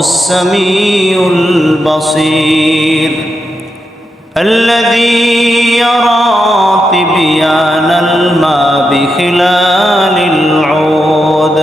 السميع البصير. الذي يرى تبيان الماء بخلال العود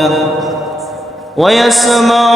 ويسمع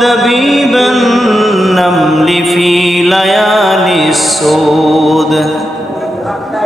دبيب النمل في ليالي السود.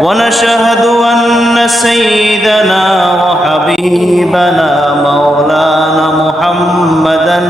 ونشهد أن سيدنا وحبيبنا مولانا محمدا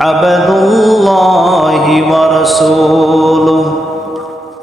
عبد الله ورسوله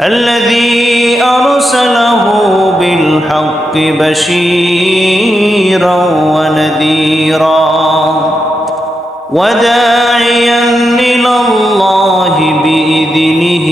الذي أرسله بالحق بشيرا ونذيرا وداعيا إلى الله بإذنه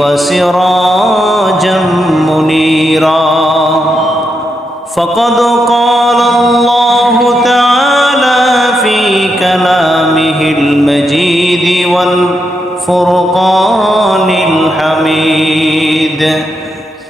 وسراجا منيرا فقد قال الله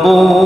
النبوة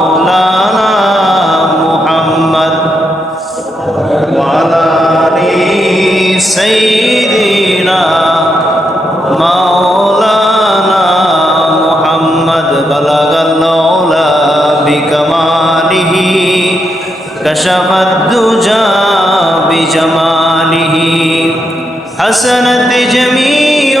حسنت جميع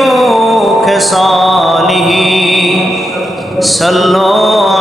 خصاله صلوا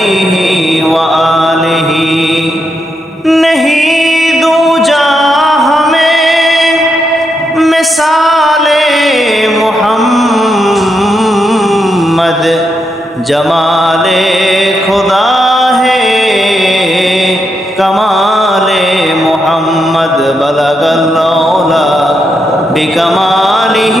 بكماله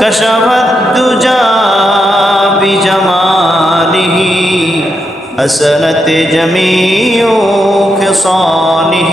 كشف الدجى بجماله حسنت جميع خصاله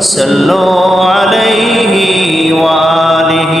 صلوا عليه وآله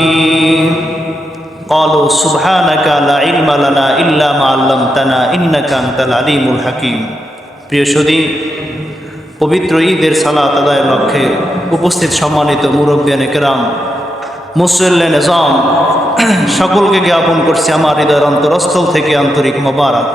قالوا سبحانك لا علم لنا إلا ما علمتنا إنك أنت العليم الحكيم প্রিয় সুদী পবিত্র ঈদের সালাত আদায়ের লক্ষ্যে উপস্থিত সম্মানিত মুরব্বিয়ান কেরাম মুসল্লেন নিজাম, সকলকে জ্ঞাপন করছি আমার হৃদয়ের অন্তরস্থল থেকে আন্তরিক মোবারক।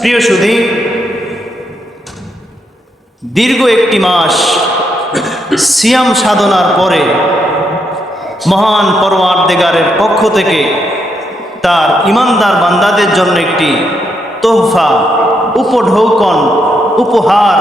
প্রিয় সুধী, দীর্ঘ একটি মাস সিয়াম সাধনার পরে মহান পরওয়ার দেগারের পক্ষ থেকে তার ইমানদার বান্দাদের জন্য একটি তোহফা, উপঢৌকন উপহার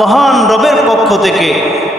মহান রবের পক্ষ থেকে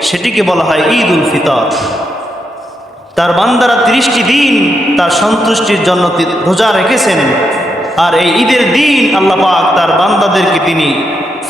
সেটিকে বলা হয় ঈদ উল ফিতর। তার বান্দারা ত্রিশটি দিন তার সন্তুষ্টির জন্য রোজা রেখেছেন আর এই ঈদের দিন আল্লাহ পাক তার বান্দাদেরকে তিনি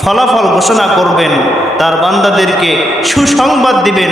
ফলাফল ঘোষণা করবেন, তার বান্দাদেরকে সুসংবাদ দিবেন।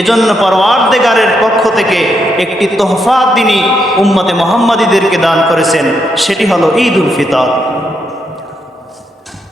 এজন্য পরওয়ারদেগারের পক্ষ থেকে একটি তোহফা তিনি উম্মতে মোহাম্মদীদেরকে দান করেছেন, সেটি হলো ঈদ উল ফিতর।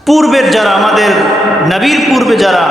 পূর্বের যারা, আমাদের নবীর পূর্বে যারা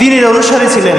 দিনের অনুসারী ছিলেন,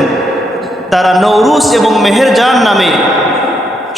তারা নৌরুস এবং মেহেরজান নামে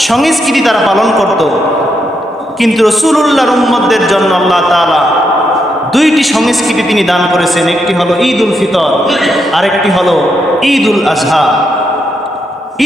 সংস্কৃতি তারা পালন করত। কিন্তু রসুল্লাহর উম্মদদের জন্য আল্লাহ তালা দুইটি সংস্কৃতি তিনি দান করেছেন, একটি হলো ঈদ উল ফিতর, আরেকটি হলো ঈদ উল আজহা।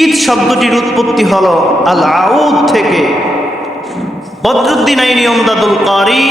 ঈদ শব্দটির উৎপত্তি হল আল আউদ থেকে। বদরুদ্দিন আইনি ওমদাদুল কারি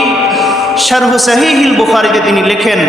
শারহু সাহিহিল বুখারিতে তিনি লেখেন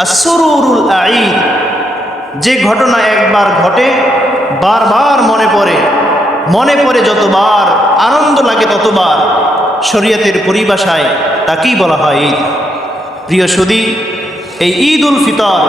আসরুরুল আঈদ যে ঘটনা একবার ঘটে, বারবার মনে পড়ে। মনে পড়ে যতবার, আনন্দ লাগে ততবার। শরীয়তের পরিভাষায় তাকেই বলা হয় ঈদ। প্রিয় সুদী, এই ঈদ উল ফিতর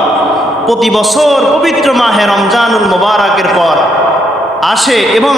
প্রতি বছর পবিত্র মাহে রমজানুল মোবারকের পর আসে এবং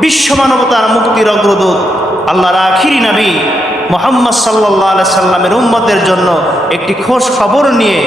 বিশ্ব মানবতার মুক্তির অগ্রদূত আল্লাহর আখিরি নবী মোহাম্মদ সাল্লাহ সাল্লামের উম্মতের জন্য একটি খোঁজ খবর নিয়ে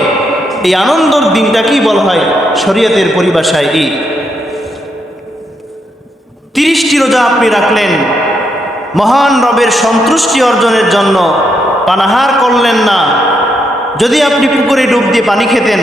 এই আনন্দর দিনটাকেই বলা হয় শরীয়তের পরিভাষায় ঈদ। তিরিশটি রোজা আপনি রাখলেন, মহান রবের সন্তুষ্টি অর্জনের জন্য পানাহার করলেন না। যদি আপনি পুকুরে ডুব দিয়ে পানি খেতেন,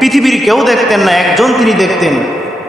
পৃথিবীর কেউ দেখতেন না, একজন তিনি দেখতেন।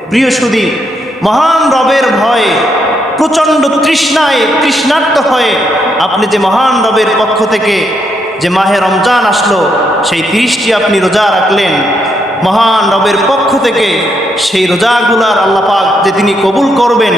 প্রিয় সুদী, মহান রবের ভয়ে প্রচণ্ড তৃষ্ণায় তৃষ্ণার্ত হয়ে আপনি যে মহান রবের পক্ষ থেকে যে মাহে রমজান আসলো, সেই তিরিশটি আপনি রোজা রাখলেন, মহান রবের পক্ষ থেকে সেই রোজাগুলার আল্লাপাক যে তিনি কবুল করবেন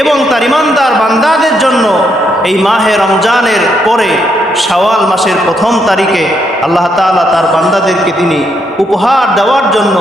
এবং তার ইমানদার বান্দাদের জন্য এই মাহে রমজানের পরে শাওয়াল মাসের প্রথম তারিখে আল্লাহ তাআলা তার বান্দাদেরকে তিনি উপহার দেওয়ার জন্য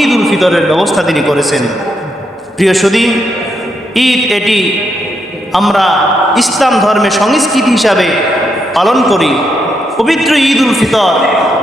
ঈদ উল ফিতরের ব্যবস্থা তিনি করেছেন। প্রিয় সুদী ঈদ এটি আমরা ইসলাম ধর্মের সংস্কৃতি হিসাবে পালন করি। পবিত্র ঈদ উল ফিতর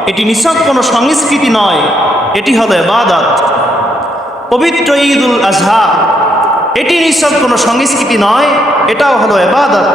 এটি নিছক কোনো সংস্কৃতি নয়, এটি হলো এবাদত পবিত্র ঈদ উল আজহা এটি নিছক কোনো সংস্কৃতি নয়, এটাও হলো এবাদত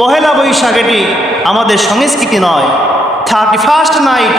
পহেলা বৈশাখ এটি আমাদের সংস্কৃতি নয়, থার্টি ফার্স্ট নাইট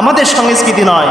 আমাদের সংস্কৃতি নয়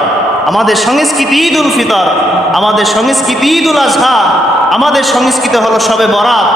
আমাদের সংস্কৃতি ঈদ উল ফিতর, আমাদের সংস্কৃতি ঈদ উল আজহা, আমাদের সংস্কৃতি হলো সবে বরাত,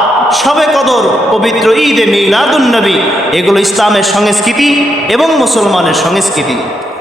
সবে কদর, পবিত্র ঈদে মিলাদুন্নবী এগুলো ইসলামের সংস্কৃতি এবং মুসলমানের সংস্কৃতি।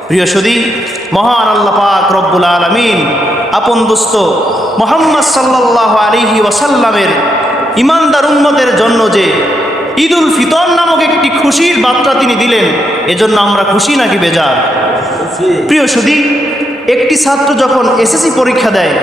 প্রিয় সুদী মহান আল্লাহ পাক রব্বুল আলমিন আপন দুস্ত মোহাম্মদ সাল্লাহ আলিহি ওয়াসাল্লামের ইমানদার উম্মতের জন্য যে ঈদ উল ফিতর নামক একটি খুশির বার্তা তিনি দিলেন, এজন্য আমরা খুশি নাকি বেজার? প্রিয় সুদী একটি ছাত্র যখন এসএসসি পরীক্ষা দেয়,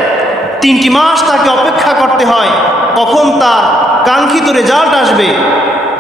তিনটি মাস তাকে অপেক্ষা করতে হয়, কখন তার কাঙ্ক্ষিত রেজাল্ট আসবে।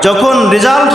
যখন রেজাল্ট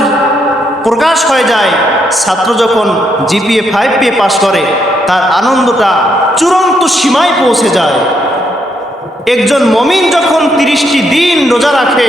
প্রকাশ হয়ে যায়, ছাত্র যখন জিপিএ ফাইভ পেয়ে পাশ করে, তার আনন্দটা চূড়ান্ত সীমায় পৌঁছে যায়। একজন মমিন যখন তিরিশটি দিন রোজা রাখে,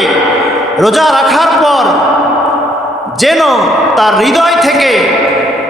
রোজা রাখার পর যেন তার হৃদয় থেকে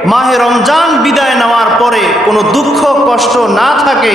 মাহে রমজান বিদায় নেওয়ার পরে কোনো দুঃখ, কষ্ট না থাকে,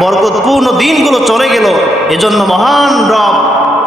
বরকতপূর্ণ দিনগুলো চলে গেল। এজন্য মহান রব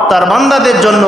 তার বান্দাদের জন্য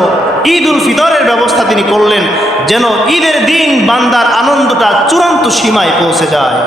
ঈদ উল ফিতরের ব্যবস্থা তিনি করলেন, যেন ঈদের দিন বান্দার আনন্দটা চূড়ান্ত সীমায় পৌঁছে যায়।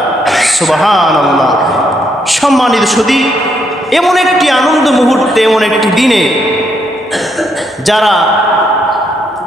সুবাহান আল্লাহ সম্মানিত সুদী এমন একটি আনন্দ মুহূর্তে, এমন একটি দিনে যারা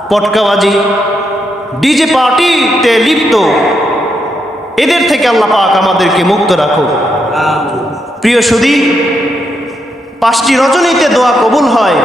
পটকাবাজি, ডিজে পার্টিতে লিপ্ত এদের থেকে আল্লাহ পাক আমাদেরকে মুক্ত রাখো প্রিয় সুদী পাঁচটি রজনীতে দোয়া কবুল হয়।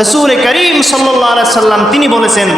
রসুল করিম সাল্লাম তিনি বলেছেন,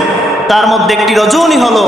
তার মধ্যে একটি রজনী হলো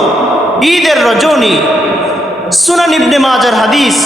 ঈদের রজনী। সুনান ইবনে মাজার হাদিস,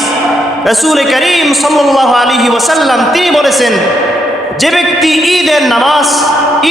রসুল করিম সাল্লাহ আলিহি ওসাল্লাম তিনি বলেছেন, যে ব্যক্তি ঈদের নামাজ,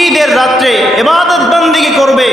ঈদের রাত্রে এবাদত বন্দিগি করবে,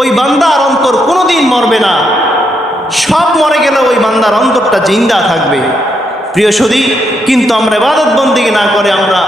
ওই বান্দার অন্তর কোনোদিন মরবে না। সব মরে গেলে ওই বান্দার অন্তরটা জিন্দা থাকবে। প্রিয় সুদী কিন্তু আমরা এবাদত বন্দিগি না করে আমরা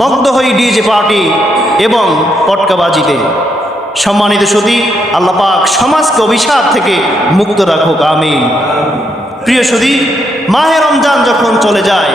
মগ্ধ হই ডিজে পার্টি এবং পটকাবাজিতে। সম্মানিত সুদী আল্লাহ পাক সমাজকে অভিশাপ থেকে মুক্ত রাখুক, আমিন। প্রিয় সুদী মাহে রমজান যখন চলে যায়,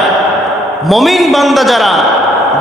মমিন বান্দা যারা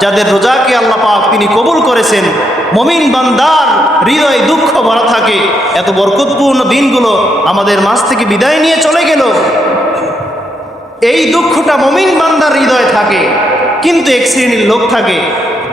যাদের রোজাকে আল্লাহ পাক তিনি কবুল করেছেন, মমিন বান্দার হৃদয় দুঃখ ভরা থাকে, এত বরকতপূর্ণ দিনগুলো আমাদের মাঝ থেকে বিদায় নিয়ে চলে গেল। এই দুঃখটা মমিন বান্দার হৃদয়ে থাকে, কিন্তু এক শ্রেণির লোক থাকে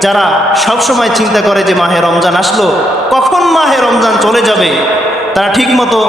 যারা সবসময় চিন্তা করে যে মাহে রমজান আসলো, কখন মাহে রমজান চলে যাবে? তারা ঠিকমতো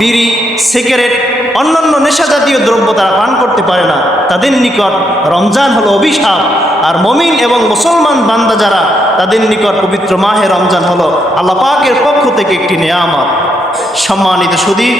বিড়ি, সিগারেট, অন্যান্য নেশা জাতীয় দ্রব্য তারা পান করতে পারে না। তাদের নিকট রমজান হলো অভিশাপ। আর মমিন এবং মুসলমান বান্দা যারা, তাদের নিকট পবিত্র মাহে রমজান হলো আল্লাহ পাকের পক্ষ থেকে একটি নেয়ামত। সম্মানিত সুদী,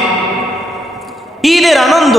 ঈদের আনন্দ,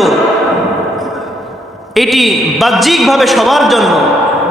এটি বাহ্যিকভাবে সবার জন্য,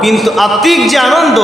কিন্তু আত্মিক যে আনন্দ,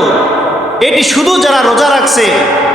এটি শুধু যারা রোজা রাখছে,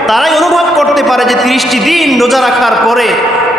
তারাই অনুভব করতে পারে যে তিরিশটি দিন রোজা রাখার পরে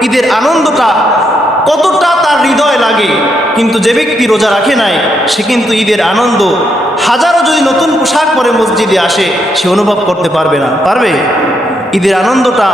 ঈদের আনন্দটা কতটা তার হৃদয় লাগে। কিন্তু যে ব্যক্তি রোজা রাখে নাই, সে কিন্তু ঈদের আনন্দ হাজারো যদি নতুন পোশাক পরে মসজিদে আসে, সে অনুভব করতে পারবে না। পারবে? ঈদের আনন্দটা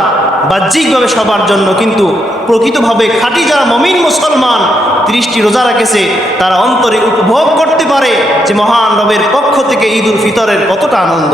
বাহ্যিকভাবে সবার জন্য, কিন্তু প্রকৃতভাবে খাঁটি যারা মমিন মুসলমান, ত্রিশটি রোজা রেখেছে, তারা অন্তরে উপভোগ করতে পারে যে মহান রবের পক্ষ থেকে ঈদ উল ফিতরের কতটা আনন্দ।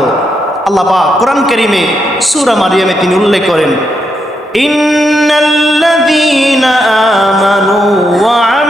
আল্লাহ পাক কোরআন করিমে সুরা মারিয়ামে তিনি উল্লেখ করেন, ইন্নাল্লাযীনা আমানু ওয়া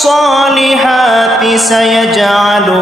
সালিহাতি সায়াজআলু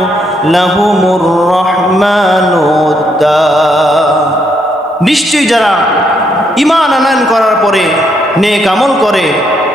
লাহুমুর রহমানু উদ্দা নিশ্চয়ই যারা ইমান আনয়ন করার পরে নেক আমল করে,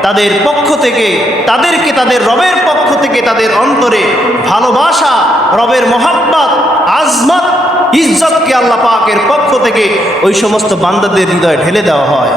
তাদের পক্ষ থেকে, তাদেরকে তাদের রবের পক্ষ থেকে, তাদের অন্তরে ভালোবাসা, রবের মোহাব্বত, আজমত, ইজ্জতকে আল্লাহ পাকের পক্ষ থেকে ওই সমস্ত বান্দাদের হৃদয়ে ঢেলে দেওয়া হয়।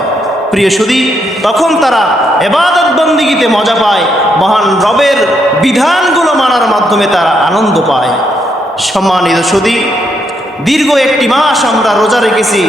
প্রিয় সুদী, তখন তারা এবাদত বন্দিগিতে মজা পায়। মহান রবের বিধানগুলো মানার মাধ্যমে তারা আনন্দ পায়। সম্মানিত সুদী, দীর্ঘ একটি মাস আমরা রোজা রেখেছি,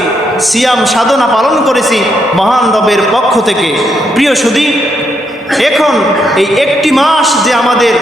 সিয়াম সাধনা পালন করেছি মহান রবের পক্ষ থেকে। প্রিয় সুদী, এখন এই একটি মাস যে আমাদের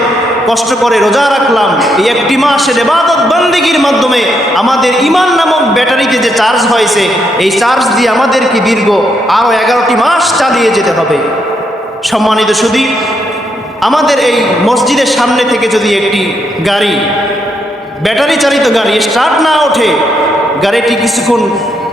কষ্ট করে রোজা রাখলাম। এই একটি মাসের এবাদত বন্দিগির মাধ্যমে আমাদের ইমান নামক ব্যাটারিতে যে চার্জ হয়েছে, এই চার্জ দিয়ে আমাদেরকে দীর্ঘ আরও এগারোটি মাস চালিয়ে যেতে হবে। সম্মানিত সুদী আমাদের এই মসজিদের সামনে থেকে যদি একটি গাড়ি, ব্যাটারি চালিত গাড়ি স্টার্ট না ওঠে, গাড়িটি কিছুক্ষণ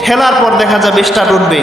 ঠেলার পর দেখা যাবে স্টার্ট উঠবে।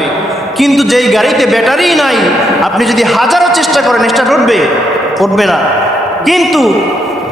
কিন্তু যেই গাড়িতে ব্যাটারি নাই, আপনি যদি হাজারো চেষ্টা করেন, স্টার্ট উঠবে উঠবে না। কিন্তু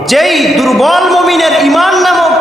যেই দুর্বল মমিনের ইমান নামক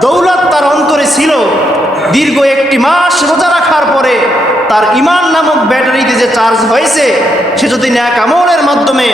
দৌলত তার অন্তরে ছিল, দীর্ঘ একটি মাস রোজা রাখার পরে তার ইমান নামক ব্যাটারিতে যে চার্জ হয়েছে, সে যদি ন্যাক আমলের মাধ্যমে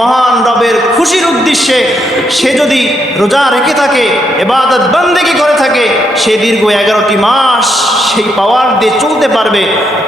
মহান রবের খুশির উদ্দেশ্যে সে যদি রোজা রেখে থাকে এবাদত বন্দেগি করে থাকে, সে দীর্ঘ এগারোটি মাস সেই পাওয়ার দিয়ে চলতে পারবে।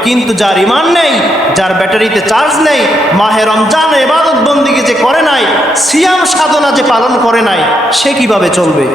কিন্তু যার ইমান নেই, যার ব্যাটারিতে চার্জ নেই, মাহে রমজান এবাদত বন্দিগি যে করে নাই, সিয়াম সাধনা যে পালন করে নাই, সে কীভাবে চলবে?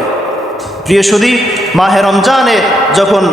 প্রিয় সুদী, মাহে রমজানে যখন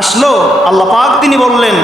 আসলো, আল্লাহ পাক তিনি বললেন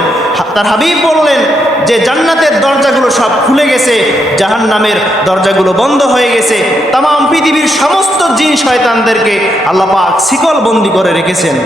তার হাবিব বললেন যে জান্নাতের দরজাগুলো সব খুলে গেছে জাহান নামের দরজাগুলো বন্ধ হয়ে গেছে তাম পৃথিবীর সমস্ত জিন শয়তানদেরকে আল্লাহ পাক শিকল বন্দি করে রেখেছেন।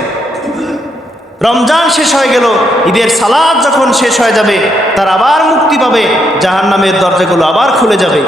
রমজান শেষ হয়ে গেল, ঈদের সালাদ যখন শেষ হয়ে যাবে, তার আবার মুক্তি পাবে জাহান নামের দরজাগুলো আবার খুলে যাবে।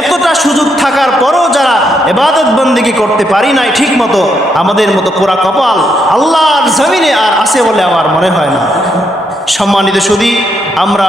এতটা সুযোগ থাকার পরও যারা এবাদত বন্দিগি করতে পারি নাই ঠিক মতো আমাদের মতো পোড়া কপাল আল্লাহর জমিনে আর আছে বলে আমার মনে হয় না। সম্মানিত সুদী আমরা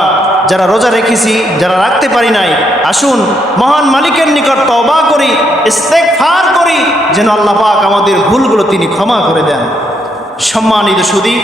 যারা রোজা রেখেছি, যারা রাখতে পারি নাই, আসুন মহান মালিকের নিকট তবা করি, ইস্তেগফার করি, যেন আল্লাহ পাক আমাদের ভুলগুলো তিনি ক্ষমা করে দেন। সম্মানিত সুদী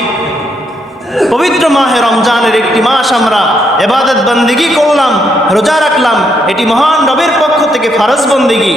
পবিত্র মাহে রমজানের একটি মাস আমরা এবাদত বন্দিগি করলাম, রোজা রাখলাম। এটি মহান রবের পক্ষ থেকে ফারজ বন্দিগি।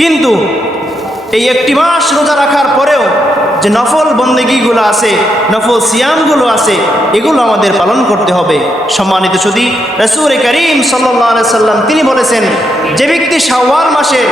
কিন্তু এই একটি মাস রোজা রাখার পরেও যে নফল বন্দিগিগুলো আছে, নফল সিয়ামগুলো আছে, এগুলো আমাদের পালন করতে হবে। সম্মানিত সুদী রসুর করিম সাল্লাহ সাল্লাম তিনি বলেছেন, যে ব্যক্তি শাওয়াল মাসে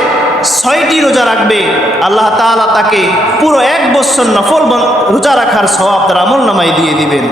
ছয়টি রোজা রাখবে, আল্লাহ তাআলা তাকে পুরো এক বছর নফল রোজা রাখার স্বভাব তার আমল নামাই দিয়ে দিবেন।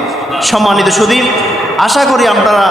সম্মানিত সুদীপ আশা করি আপনারা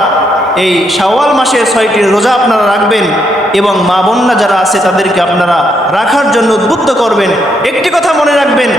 এই শাওয়াল মাসের ছয়টি রোজা আপনারা রাখবেন এবং মা বন্যা যারা আছে তাদেরকে আপনারা রাখার জন্য উদ্বুদ্ধ করবেন। একটি কথা মনে রাখবেন,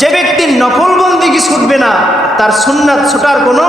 যে ব্যক্তির নফলবন্দিকে ছুটবে না, তার সুন্নাত ছুটার কোনো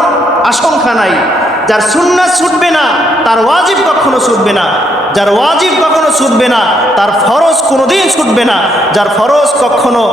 আশঙ্কা নাই। যার সুন্নাত ছুটবে না, তার ওয়াজিব কখনো ছুটবে না। যার ওয়াজিব কখনো ছুটবে না, তার ফরজ কোনোদিন ছুটবে না। যার ফরজ কখনো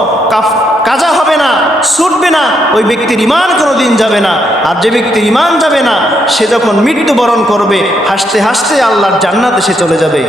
কাজা হবে না, ছুটবে না, ওই ব্যক্তির ইমান কোনোদিন যাবে না। আর যে ব্যক্তির ইমান যাবে না, সে যখন মৃত্যুবরণ করবে, হাসতে হাসতে আল্লাহর জান্নাতে সে চলে যাবে।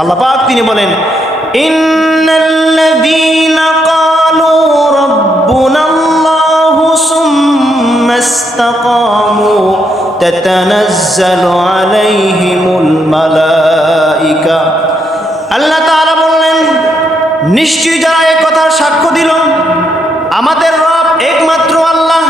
আল্লাহ পাক তিনি বলেন, ইন্নাল্লাযীনা রাব্বুনাল্লাহু আলাইহিমুল মালাইকা। আল্লাহ তাআলা বললেন, নিশ্চয়ই যারা এ কথা সাক্ষ্য দিল, আমাদের রব একমাত্র আল্লাহ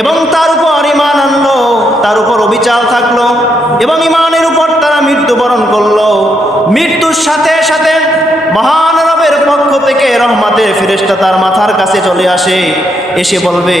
এবং তার উপর ইমান আনলো, তার উপর অবিচার থাকল এবং ইমানের উপর তারা মৃত্যুবরণ করল। মৃত্যুর সাথে সাথে মহান রবের পক্ষ থেকে রহমাতের ফেরেশতা তার মাথার কাছে চলে আসে, এসে বলবে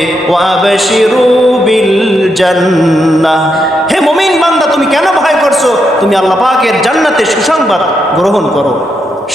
হে মুমিন বান্দা, তুমি কেন ভয় করছ, তুমি আল্লাহ পাকের জান্নাতের সুসংবাদ গ্রহণ করো।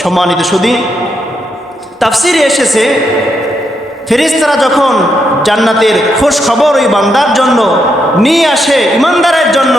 সম্মানিত সুদী তাফসিরে এসেছে ফেরিস্তারা যখন জান্নাতের খোঁজ খবর ওই বান্দার জন্য নিয়ে আসে, ইমানদারের জন্য,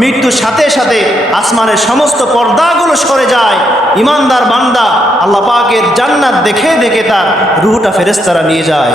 মৃত্যুর সাথে সাথে আসমানের সমস্ত পর্দাগুলো সরে যায়, ইমানদার বান্দা আল্লাহ পাকের জান্নাত দেখে দেখে তার রুহটা ফেরেস্তারা নিয়ে যায়।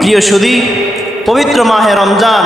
প্রিয় সুদী পবিত্র মাহে রমজান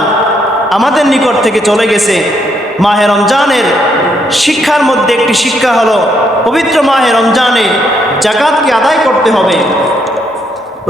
আমাদের নিকট থেকে চলে গেছে। মাহে রমজানের শিক্ষার মধ্যে একটি শিক্ষা হলো, পবিত্র মাহে রমজানে জাকাতকে আদায় করতে হবে।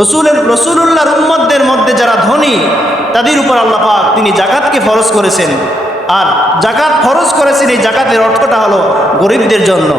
রসুলের রসুল্লাহর উম্মতদের মধ্যে যারা ধনী, তাদের উপর আল্লাহ পাক তিনি জাকাতকে ফরজ করেছেন। আর জাকাত ফরজ করেছেন, এই জাকাতের অর্থটা হলো গরিবদের জন্য।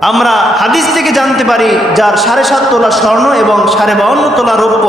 আমরা হাদিস থেকে জানতে পারি, যার সাড়ে সাত তোলা স্বর্ণ এবং সাড়ে বাউন্ন তোলা রৌপ্য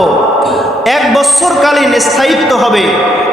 এক বৎসরকালীন স্থায়িত্ব হবে,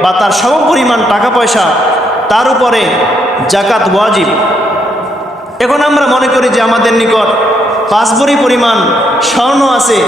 বা তার সমপরিমাণ টাকা পয়সা তার উপরে জাকাত ওয়াজিব। এখন আমরা মনে করি যে আমাদের নিকট পাঁচ বড়ি পরিমাণ স্বর্ণ আছে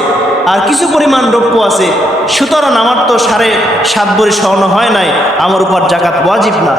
আর কিছু পরিমাণ রৌপ্য আছে। সুতরাং আমার তো সাড়ে সাত বড়ি স্বর্ণ হয় নাই, আমার উপর জাকাত ওয়াজিব না।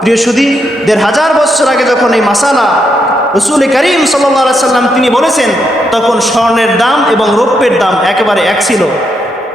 প্রিয় সুদী দেড় হাজার বছর আগে যখন এই মাসালা রসুল করিম সাল্লা সাল্লাম তিনি বলেছেন, তখন স্বর্ণের দাম এবং রৌপ্যের দাম একেবারে এক ছিল।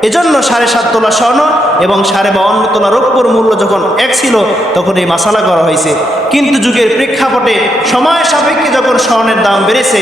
এজন্য সাড়ে সাত তোলা স্বর্ণ এবং সাড়ে বাউন্ন তোলা রৌপ্যর মূল্য যখন এক ছিল, তখন এই মাসালা করা হয়েছে। কিন্তু যুগের প্রেক্ষাপটে সময় সাপেক্ষে যখন স্বর্ণের দাম বেড়েছে,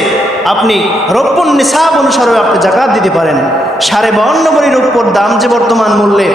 আপনি রৌপ্যর নিসাব অনুসারে আপনি জাকাত দিতে পারেন। সাড়ে বাউন্ন বড়ি রৌপ্যর দাম যে বর্তমান মূল্যে,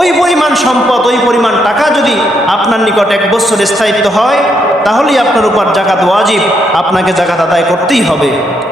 ওই পরিমাণ সম্পদ, ওই পরিমাণ টাকা যদি আপনার নিকট এক বছর স্থায়িত্ব হয়, তাহলেই আপনার উপর জাকাত ওয়াজিব, আপনাকে জাকাত আদায় করতেই হবে।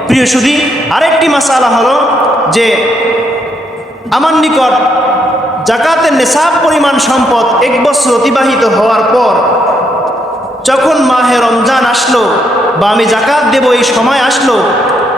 প্রিয় সুদী আরেকটি মাসালা হলো যে আমার নিকট জাকাতের নেশাব পরিমাণ সম্পদ এক বছর অতিবাহিত হওয়ার পর যখন মাহে রমজান আসলো বা আমি জাকাত দেব এই সময় আসলো,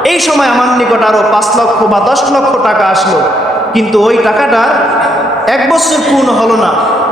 এই সময় আমার নিকট আরও পাঁচ লক্ষ বা দশ লক্ষ টাকা আসলো। কিন্তু ওই টাকাটা এক বছর পূর্ণ হলো না।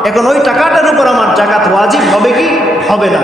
এখন ওই টাকাটার উপর আমার জাকাত ওয়াজিব হবে কি? হবে না।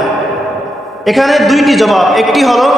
এখানে দুইটি জবাব। একটি হলো,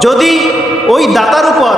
যদি ওই দাতার উপর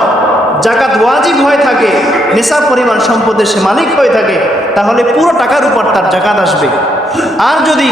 জাকাত ওয়াজিব হয়ে থাকে নেশা পরিমাণ সম্পদের সে মালিক হয়ে থাকে, তাহলে পুরো টাকার উপর তার জাকাত আসবে। আর যদি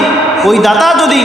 ওই দাতা যদি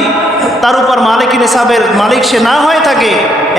তার উপর মালিক নেশাবের মালিক সে না হয়ে থাকে,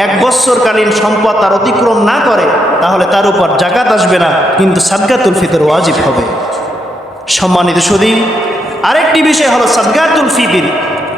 এক বৎসরকালীন সম্পদ তার অতিক্রম না করে, তাহলে তার উপর জাকাত আসবে না, কিন্তু সাদগাতুল ফিতর ওয়াজিব হবে। সম্মানিত সুদী, আরেকটি বিষয় হলো সাদগাতুল ফিতির।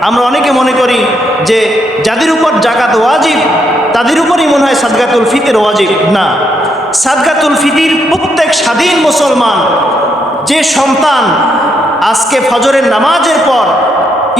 আমরা অনেকে মনে করি যে, যাদের উপর জাকাত ওয়াজিব, তাদের উপরই মনে হয় সাদগাতুল ফিতের ওয়াজিব। না সাদগাতুল ফিতির প্রত্যেক স্বাধীন মুসলমান, যে সন্তান আজকে ফজরের নামাজের পর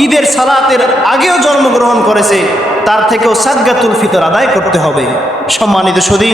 ঈদের সালাতের আগেও জন্মগ্রহণ করেছে, তার থেকেও সাদগাতুল ফিতর আদায় করতে হবে। সম্মানিত সুদী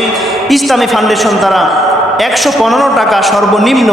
ইসলামী ফাউন্ডেশন তারা একশো পনেরো টাকা সর্বনিম্ন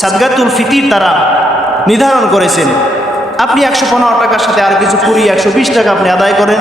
সাদগাতুল ফিতির তারা নির্ধারণ করেছেন। আপনি একশো পনেরো টাকার সাথে আর কিছু কুড়ি, একশো বিশ টাকা আপনি আদায় করেন।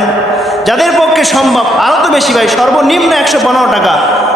যাদের পক্ষে সম্ভব আরও তো বেশি ভাই, সর্বনিম্ন একশো পনেরো টাকা।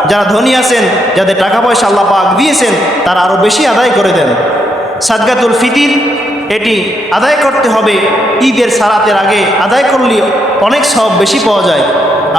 যারা ধনী আছেন, যাদের টাকা পয়সা আল্লাহ পাক দিয়েছেন, তারা আরও বেশি আদায় করে দেন। সাদগাতুল ফিতির, এটি আদায় করতে হবে। ঈদের সারাতের আগে আদায় করলে অনেক সব বেশি পাওয়া যায়।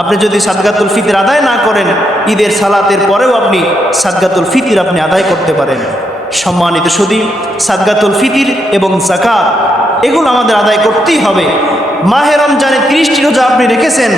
আপনি যদি সাদগাতুল ফিতির আদায় না করেন, ঈদের সালাতের পরেও আপনি সাদগাতুল ফিতির আপনি আদায় করতে পারেন। সম্মানিত সুদী, সাদগাতুল ফিতির এবং জাকাত এগুলো আমাদের আদায় করতেই হবে। মাহে রমজানে তিরিশটি রোজা আপনি রেখেছেন,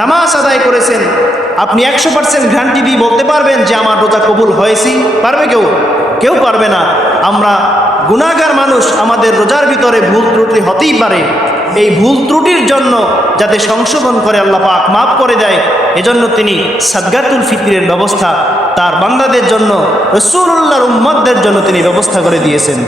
নামাজ আদায় করেছেন, আপনি একশো পার্সেন্ট গ্যারান্টি দিয়ে বলতে পারবেন যে আমার রোজা কবুল হয়েছি। পারবে কেউ? কেউ পারবে না। আমরা গুণাগার মানুষ, আমাদের রোজার ভিতরে ভুল ত্রুটি হতেই পারে। এই ভুল ত্রুটির জন্য যাতে সংশোধন করে আল্লাহ পাক মাফ করে দেয়, এজন্য তিনি সাদগাতুল ফিতরের ব্যবস্থা তার বান্দাদের জন্য রসুল্লাহর উম্মদদের জন্য তিনি ব্যবস্থা করে দিয়েছেন।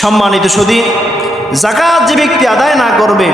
সম্মানিত সদী জাকাত যে ব্যক্তি আদায় না করবে,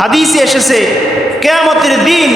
হাদিসে এসেছে, কেয়ামতের দিন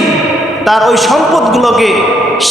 তার ওই সম্পদগুলোকে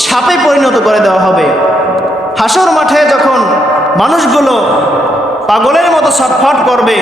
সাপে পরিণত করে দেওয়া হবে। হাসর মাঠে যখন মানুষগুলো পাগলের মতো ছটফট করবে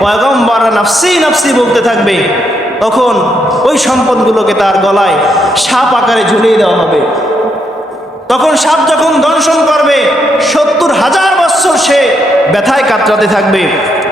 পয়গম্বর নাফসি নাফসি বলতে থাকবে, তখন ওই সম্পদগুলোকে তার গলায় সাপ আকারে ঝুলিয়ে দেওয়া হবে। তখন সাপ যখন দংশন করবে, সত্তর হাজার বছর সে ব্যথায় কাতরাতে থাকবে।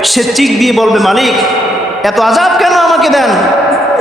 সে চিক দিয়ে বলবে, মালিক, এত আজাব কেন আমাকে দেন?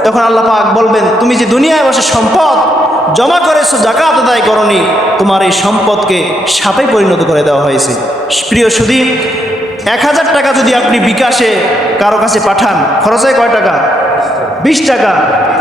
তখন আল্লাহ পাক বলবেন, তুমি যে দুনিয়ায় বসে সম্পদ জমা করেছ জাকাত আদায় করনি, তোমার এই সম্পদকে সাপে পরিণত করে দেওয়া হয়েছে। প্রিয় সুদী, এক হাজার টাকা যদি আপনি বিকাশে কারও কাছে পাঠান, খরচ হয় কয় টাকা? বিশ টাকা।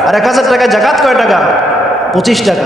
আর এক হাজার টাকা জাকাত কয় টাকা? পঁচিশ টাকা।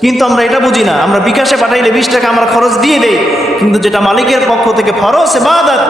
কিন্তু আমরা এটা বুঝি না। আমরা বিকাশে পাঠাইলে বিশ টাকা আমরা খরচ দিয়ে দেই। কিন্তু যেটা মালিকের পক্ষ থেকে ফরজ বাদাত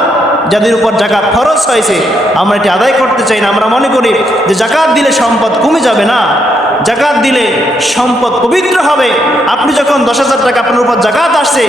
যাদের উপর জাকাত ফরজ হয়েছে, আমরা এটি আদায় করতে চাই না। আমরা মনে করি যে জাকাত দিলে সম্পদ কমে যাবে না। জাকাত দিলে সম্পদ পবিত্র হবে। আপনি যখন দশ হাজার টাকা আপনার উপর জাকাত আসছে,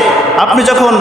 আপনি যখন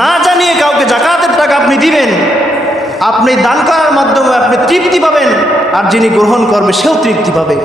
না জানিয়ে কাউকে জাকাতের টাকা আপনি দিবেন, আপনি দান করার মাধ্যমে আপনি তৃপ্তি পাবেন, আর যিনি গ্রহণ করবে সেও তৃপ্তি পাবে।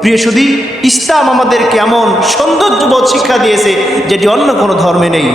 প্রিয় সুদী ইসলাম আমাদেরকে এমন সৌন্দর্যবোধ শিক্ষা দিয়েছে যেটি অন্য কোনো ধর্মে নেই।